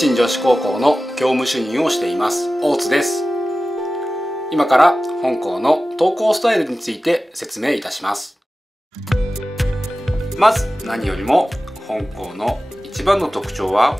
新女子高校の教務主任をしています。大津です。今から本校の投稿スタイルについて説明いたします。まず何よりも本校の一番の特徴は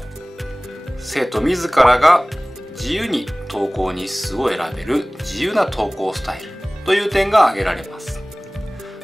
生徒自らが自由に投稿日数を選べる自由な投稿スタイルという点が挙げられます。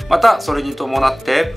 またそれに伴って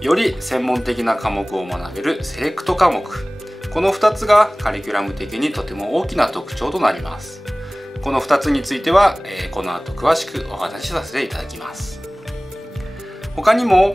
より専門的な科目を学べるセレクト科目この2つがカリキュラム的にとても大きな特徴となります。この2つについては、え、この後詳しくお話しさせていただきます。他にも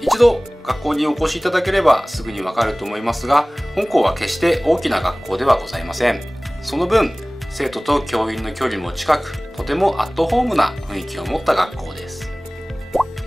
一度学校にお越しいただければすぐにわかると思いますが本校は決して大きな学校ではございません。その分生徒と教員の距離も近くとてもアットホームな雰囲気を持った学校です。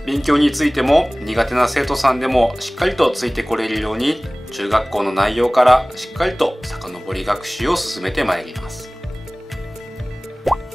勉強についても苦手な生徒さんでもしっかりとついてこれるように中学校の内容からしっかりと遡り学習を進めてまいります。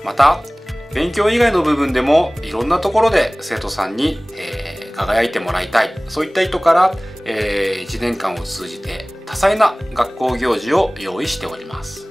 また勉強以外の部分でもいろんなところで生徒さんに、えー、輝いてもらいたい。そういった意図から、えー、1年間を通じて多彩な学校行事を用意しております、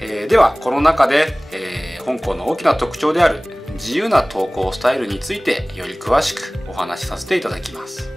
えー、ではこの中で、え本校の大きな特徴である自由な投稿スタイルについてより詳しくお話しさせていただきます。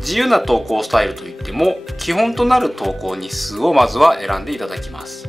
自由な投稿スタイルといっても基本となる投稿日数をまずは選んでいただきます。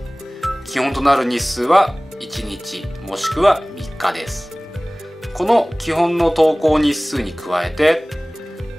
基本となる日数は1日もしくは3日です。この基本の投稿日数に加えて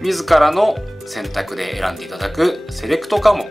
自らの選択で選んでいただくセレクト科目。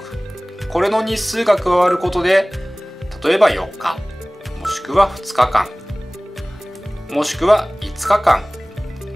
これの日数が加わることで例えば4日もしくは2日間もしくは5日間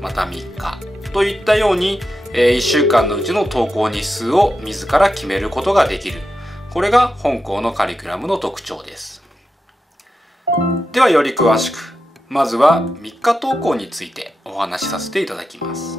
また3日といったようにえ1週間のうちの投稿日数を自ら決めることができる。これが本校のカリキュラムの特徴です。ではより詳しくまずは3日投稿についてお話しさせていただきます。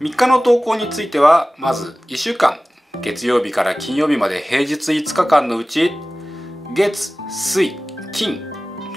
3日の投稿についてはまず1週間月曜日から金曜日まで平日5日間のうち月水金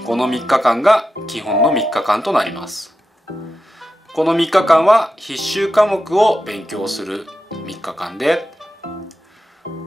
この3日間が基本の3日間となります。この3日間は必修科目を勉強する3日間で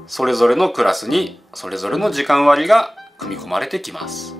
それぞれのクラスにそれぞれの時間割が組み込まれてきます。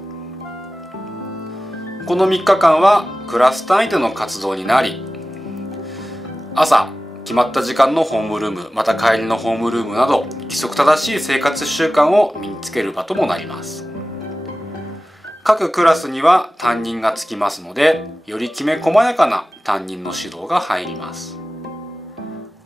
この3日間はクラス単位での活動になり朝決まった時間のホームルームまた帰りのホームルームなど規則正しい生活習慣を身につける場ともなります。各クラスには担任がつきますのでよりきめ細やかな担任の指導が入ります。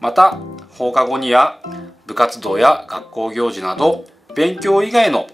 また放課後には部活動や学校行事など勉強以外の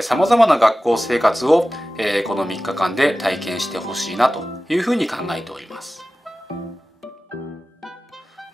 さまざまな学校生活を、えー、この3日間で体験してほしいなというふうに考えております。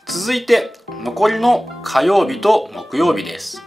続いて残りの火曜日と木曜日です。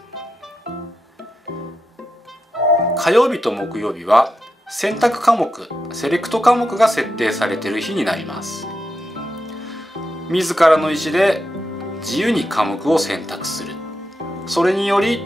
火曜日と木曜日は選択科目セレクト科目が設定されている日になります。自らの意思で自由に科目を選択する。それにより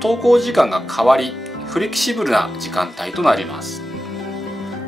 登校時間が変わりフレキシブルな時間帯となります。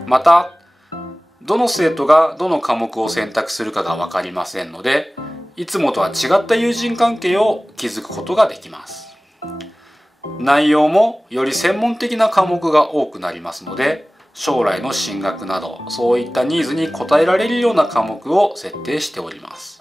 またどの生徒がどの科目を選択するかが分かりませんのでいつもとは違った友人関係を築くことができます。内容もより専門的な科目が多くなりますので将来の進学などそういったニーズに応えられるような科目を設定しております。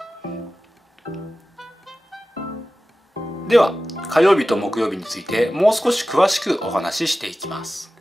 では火曜日と木曜日についてもう少し詳しくお話ししていきます。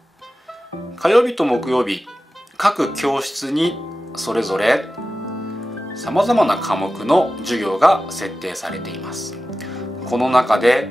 火曜日と木曜日各教室にそれぞれさまざまな科目の授業が設定されています。この中で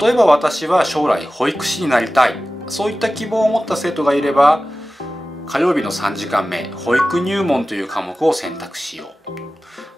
例えば私は将来保育士になりたい。そういった希望を持った生徒がいれば火曜日の3時間目保育入門という科目を選択しよう。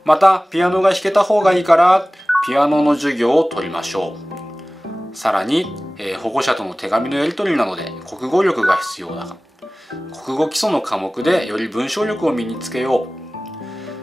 またピアノが弾けた方がいいからピアノの授業を取りましょう。さらに、えー、保護者との手紙のやり取りなので国語力が必要だ。国語基礎の科目でより文章力を身につけよ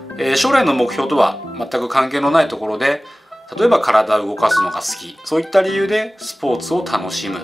う、えー、将来の目標とは全く関係のないところで例えば体を動かすのが好き。そういった理由でスポーツを楽しむ。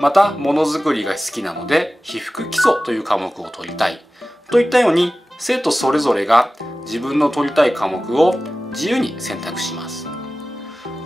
またものづくりが好きなので被服基礎という科目を取りたい。といったように生徒それぞれが自分の取りたい科目を自由に選択します。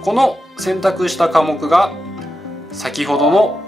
この選択した科目が先ほどの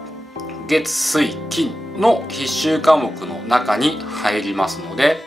月水金の必修科目の中に入りますので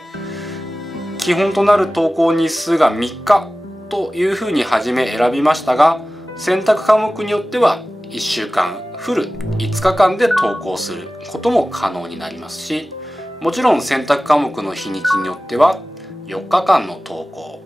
基本となる登校日数が3日というふうに初め選びましたが選択科目によっては1週間フル5日間で登校することも可能になりますしもちろん選択科目の日にちによっては4日間の登校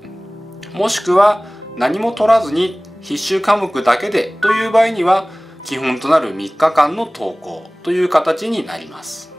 もしくは何も取らずに必修科目だけでという場合には基本となる3日間の登校という形になります。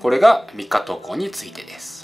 これが3日登校についてです、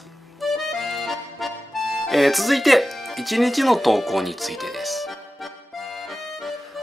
えー、続いて1日の登校についてです。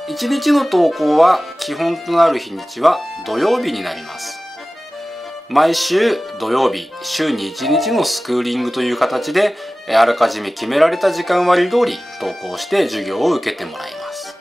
1日の登校は基本となる日にちは土曜日になります。毎週土曜日週に1日のスクーリングという形であらかじめ決められた時間割通り登校して授業を受けてもらいます。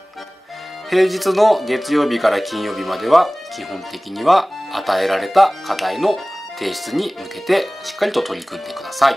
平日の月曜日から金曜日までは基本的には与えられた課題の提出に向けてしっかりと取り組んでください、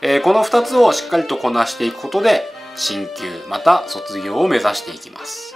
えー、この2つをしっかりとこなしていくことで進級また卒業を目指していきます。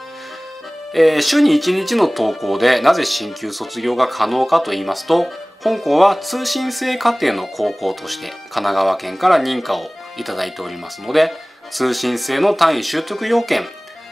えー、週に1日の登校でなぜ進級卒業が可能かと言いますと本校は通信制課程の高校として神奈川県から認可をいただいておりますので通信制の単位習得要件、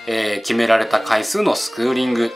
えー、決められた回数のスクーリング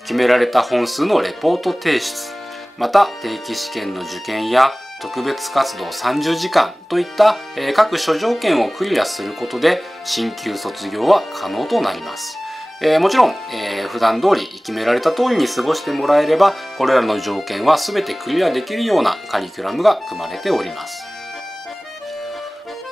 決められた本数のレポート提出また定期試験の受験や特別活動30時間といった、え、各諸条件をクリアすることで進級卒業は可能となります。えー、もちろん、えー、普段通り決められた通りに過ごしてもらえればこれらの条件は全てクリアできるようなカリキュラムが組まれております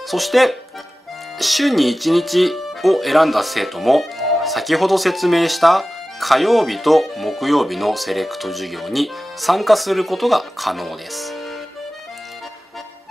そして週に1日を選んだ生徒も先ほど説明した火曜日と木曜日のセレクト授業に参加することが可能です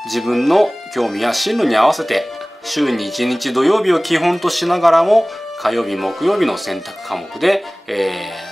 自分の興味や進路に合わせて週に1日土曜日を基本としながらも火曜日木曜日の選択科目で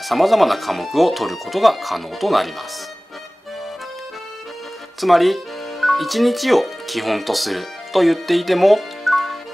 さまざまな科目を取ることが可能となります。つまり1日を基本とすると言っていても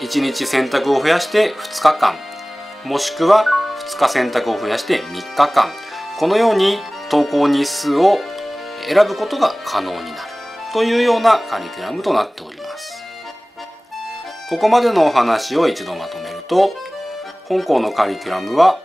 1日選択を増やして2日間もしくは2日選択を増やして3日間このように登校日数を選ぶことが可能になる。というようなカリキュラムとなっておりますここまでのお話を一度まとめると本校のカリキュラムは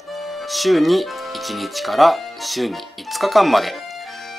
週に1日から週に5日間まで、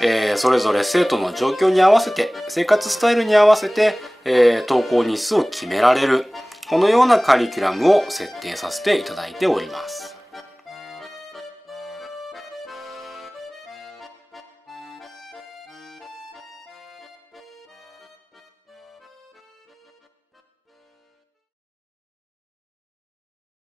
えー、それぞれ生徒の状況に合わせて生活スタイルに合わせて、えー、登校日数を決められるこのようなカリキュラムを設定させていただいております。